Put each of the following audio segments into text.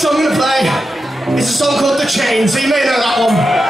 next song I'm going to play is a song called The Chains. So you may know that one.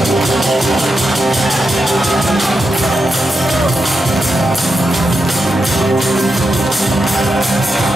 Thank you.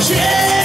Yeah!